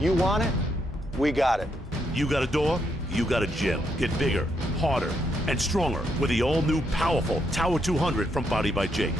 You want it? We got it. You got a door, you got a gym. Get bigger, harder, and stronger with the all new powerful Tower 200 from Body by Jake.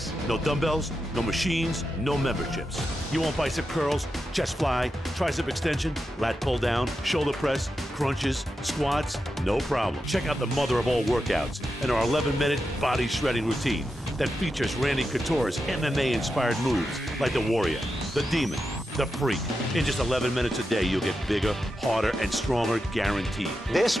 No dumbbells, no machines, no memberships. You want bicep curls, chest fly, tricep extension, lat pull down, shoulder press, crunches, squats? No problem. Check out the mother of all workouts and our 11 minute body shredding routine that features Randy Couture's MMA inspired moves like the Warrior, the Demon, the Freak. In just 11 minutes a day, you'll get bigger, harder, and stronger guaranteed. This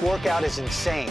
workout is insane.